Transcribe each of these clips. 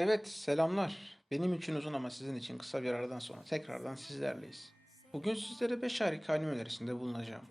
Evet, selamlar. Benim için uzun ama sizin için kısa bir aradan sonra tekrardan sizlerleyiz. Bugün sizlere 5 harika anime önerisinde bulunacağım.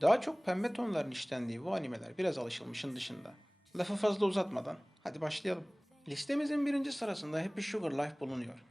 Daha çok pembe tonların işlendiği bu animeler biraz alışılmışın dışında. Lafı fazla uzatmadan hadi başlayalım. Listemizin birinci sırasında Happy Sugar Life bulunuyor.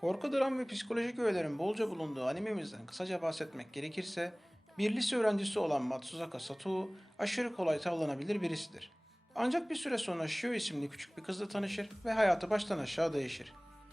Korku, dram ve psikolojik öğelerin bolca bulunduğu animemizden kısaca bahsetmek gerekirse, bir lise öğrencisi olan Matsuzaka Satou aşırı kolay tavlanabilir birisidir. Ancak bir süre sonra Shio isimli küçük bir kızla tanışır ve hayatı baştan aşağı değişir.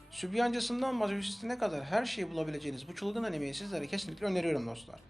Sübyancasından mazoşistine kadar her şeyi bulabileceğiniz bu çılgın animeyi sizlere kesinlikle öneriyorum dostlar.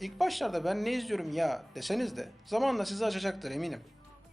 İlk başlarda ben ne izliyorum ya deseniz de zamanla sizi açacaktır eminim.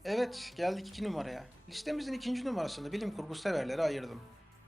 Evet geldik iki numaraya. Listemizin ikinci numarasını bilim kurgu severlere ayırdım.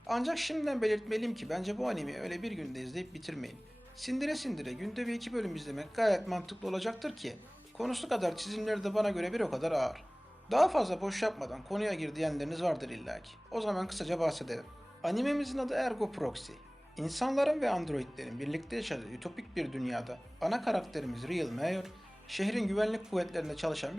Ancak şimdiden belirtmeliyim ki bence bu animeyi öyle bir günde izleyip bitirmeyin. Sindire sindire günde bir iki bölüm izlemek gayet mantıklı olacaktır ki konusu kadar çizimleri de bana göre bir o kadar ağır. Daha fazla boş yapmadan konuya gir diyenleriniz vardır illaki. O zaman kısaca bahsedelim. Animemizin adı Ergo Proxy. İnsanların ve androidlerin birlikte yaşadığı ütopik bir dünyada ana karakterimiz Real Mayor, şehrin güvenlik kuvvetlerinde çalışan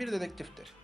bir dedektiftir.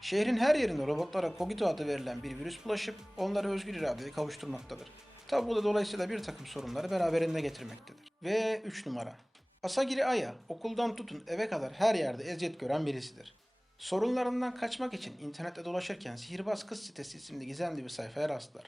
Şehrin her yerinde robotlara Kogito adı verilen bir virüs bulaşıp onları özgür iradeye kavuşturmaktadır. Tabi bu da dolayısıyla bir takım sorunları beraberinde getirmektedir. Ve 3 numara. Asagiri Aya, okuldan tutun eve kadar her yerde eziyet gören birisidir. Sorunlarından kaçmak için internette dolaşırken Sihirbaz Kız sitesi isimli gizemli bir sayfaya rastlar.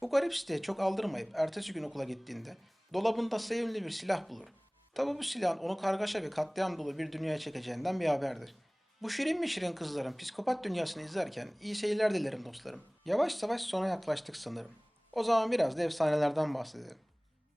Bu garip siteye çok aldırmayıp ertesi gün okula gittiğinde dolabında sevimli bir silah bulur. Tabi bu silahın onu kargaşa ve katliam dolu bir dünyaya çekeceğinden bir haberdir. Bu şirin mi şirin kızların psikopat dünyasını izlerken iyi seyirler dilerim dostlarım. Yavaş yavaş sona yaklaştık sanırım. O zaman biraz da efsanelerden bahsedelim.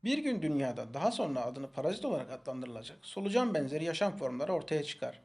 Bir gün dünyada daha sonra adını parazit olarak adlandırılacak solucan benzeri yaşam formları ortaya çıkar.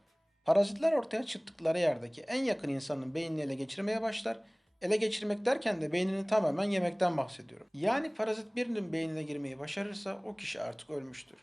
Parazitler ortaya çıktıkları yerdeki en yakın insanın beynini ele geçirmeye başlar. Ele geçirmek derken de beynini tamamen yemekten bahsediyorum. Yani parazit birinin beynine girmeyi başarırsa o kişi artık ölmüştür.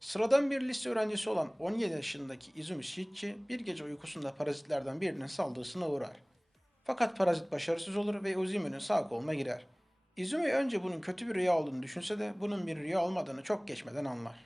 Sıradan bir lise öğrencisi olan 17 yaşındaki Izumi Shiichi bir gece uykusunda parazitlerden birinin saldırısına uğrar. Fakat parazit başarısız olur ve Uzumi'nin sağ koluna girer. Izumi önce bunun kötü bir rüya olduğunu düşünse de bunun bir rüya olmadığını çok geçmeden anlar.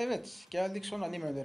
Evet, geldik son anime.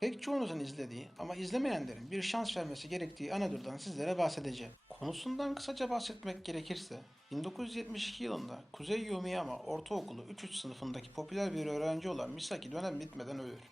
Pek çoğunuzun izlediği ama izlemeyenlerin bir şans vermesi gerektiği Anadolu'dan sizlere bahsedeceğim. Konusundan kısaca bahsetmek gerekirse, 1972 yılında Kuzey Yomiyama Ortaokulu 3. sınıfındaki popüler bir öğrenci olan Misaki dönem bitmeden ölür.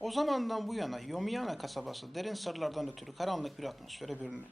O zamandan bu yana Yomiyama kasabası derin sırlardan ötürü karanlık bir atmosfere bürünür.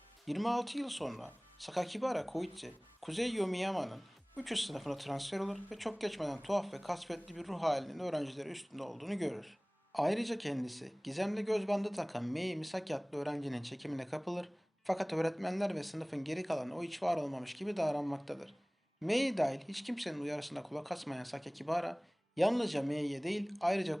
26 yıl sonra Sakakibara Koichi, Kuzey Yomiyama'nın 300 sınıfına transfer olur ve çok geçmeden tuhaf ve kasvetli bir ruh halinin öğrencileri üstünde olduğunu görür. Ayrıca kendisi gizemli göz bandı takan Mei Misaki adlı öğrencinin çekimine kapılır fakat öğretmenler ve sınıfın geri kalanı o hiç var olmamış gibi davranmaktadır. Mei dahil hiç kimsenin uyarısına kulak asmayan Sakakibara yalnızca Mei'ye değil ayrıca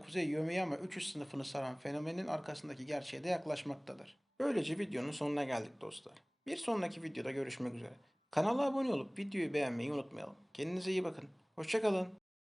Kuzey Yomiyama 300 sınıfını saran fenomenin arkasındaki gerçeğe de yaklaşmaktadır. Böylece videonun sonuna geldik dostlar. Bir sonraki videoda görüşmek üzere. Kanala abone olup videoyu beğenmeyi unutmayalım. Kendinize iyi bakın. Hoşçakalın.